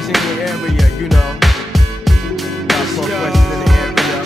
everybody's in the area, you know. Got Southwest in the area,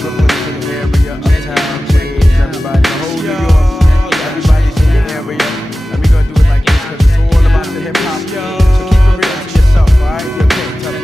Brooklyn's in the area, Uptown, Queens, everybody, the whole New York, everybody's in the area. And we gonna do it like this, cause it's all about the hip hop. So keep it real to yourself, alright? You okay? Tell me.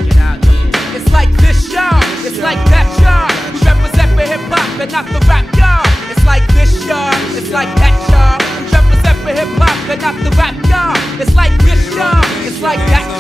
It's like this, y'all. It's like that, y'all. We represent for hip hop and not the rap, y'all. It's like this, y'all. It's like that, y'all. We represent for hip hop and not the rap, y'all. It's like this, y'all. It's like that,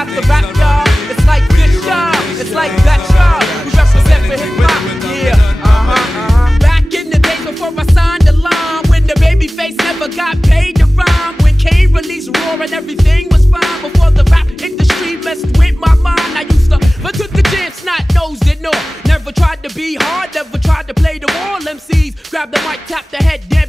hop the rap, y'all. It's like this, y'all. It's like that, y'all. We represent for hip hop, yeah. Uh huh, uh huh. Back in the days before I signed the line, when the baby face never got paid to rhyme, when Kane released Raw and everything was fine before the rap industry messed with my mind. I used to, but took the chance, not nosed it, no. Never tried to be hard, never tried to play the wall. MCs grab the mic, tap the head, then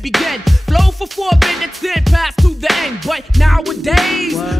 begin. Flow for four minutes, then pass to the end. But nowadays, cause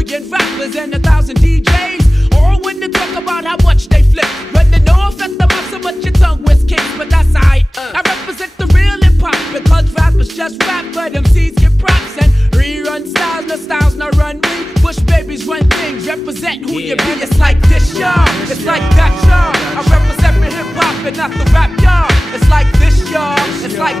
million rappers and a thousand DJs. All when they talk about how much they flip. But the north at the muscle, but your tongue was kicked. But that's alright. Uh. I represent the real hip hop because rappers just rap, but MCs get props and rerun styles. No styles, no run me. Bush Babees run things, represent who you be. It's like this, y'all. It's like that, y'all. I represent hip hop and not the rap, y'all. It's like this, y'all. It's like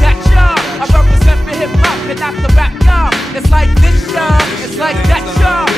that, y'all. I represent hip hop and not the rap, y'all. It's like this, y'all. It's like that, y'all.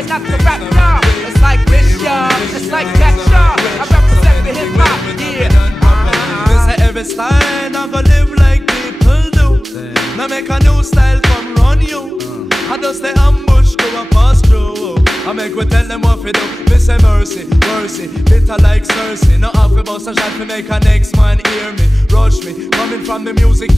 I and not the rap, y'all. It's like this, y'all. It's like that, y'all. I represent for hip hop, yeah. Uh-huh. Every style not go live like people do. Now make a new style come run you. I just the ambush go and pass through. I make we tell them what we do. Me say mercy, mercy, bitter like Cersei. No half a bust a shot to make a next man hear me, rush me. Coming from the music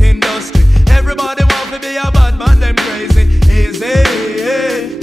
industry, everybody want to be a bad man, them crazy. Easy,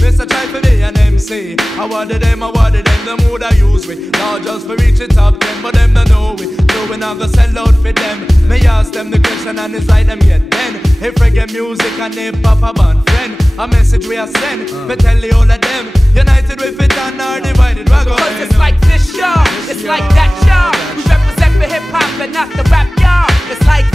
Mr. Try for be an MC. I wanted them, I wanted them, the mood I use we. Not just for reach the top ten, but them don't know we. We not gonna sell out for them. Me ask them the question and it's like them yet then. If reggae music and hip hop a band friend, a message we are send. Uh. Me tell the all of them,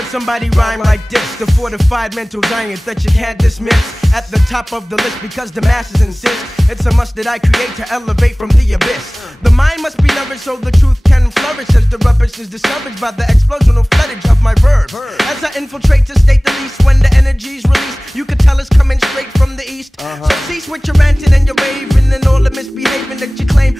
heard somebody rhyme like this. The fortified mental giant that you can't dismiss. At the top of the list because the masses insist. It's a must that I create to elevate from the abyss. The mind must be nourished so the truth can flourish as the rubbish is discouraged by the explosional floodage of my verb. As I infiltrate to state the least when the energy's released, you could tell it's coming straight from the east. So uh-huh. cease with your ranting and your raving and all the misbehaving that you claim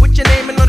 with your name in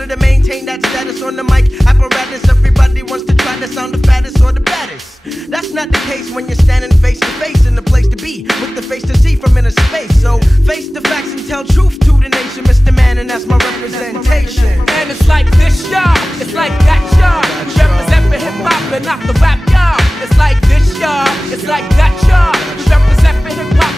to face the place to be with the face to see from inner space. So face the facts and tell truth to the nation, Mr. Man, and that's my representation. And it's like this, y'all. It's like that, y'all. Represent for hip hop and not the rap, y'all. It's like this, y'all. It's like that,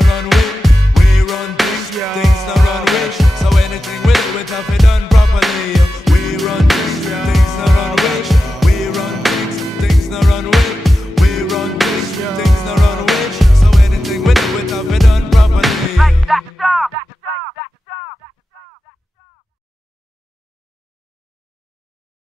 the runway.